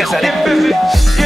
que salir.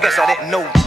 Guess I didn't know.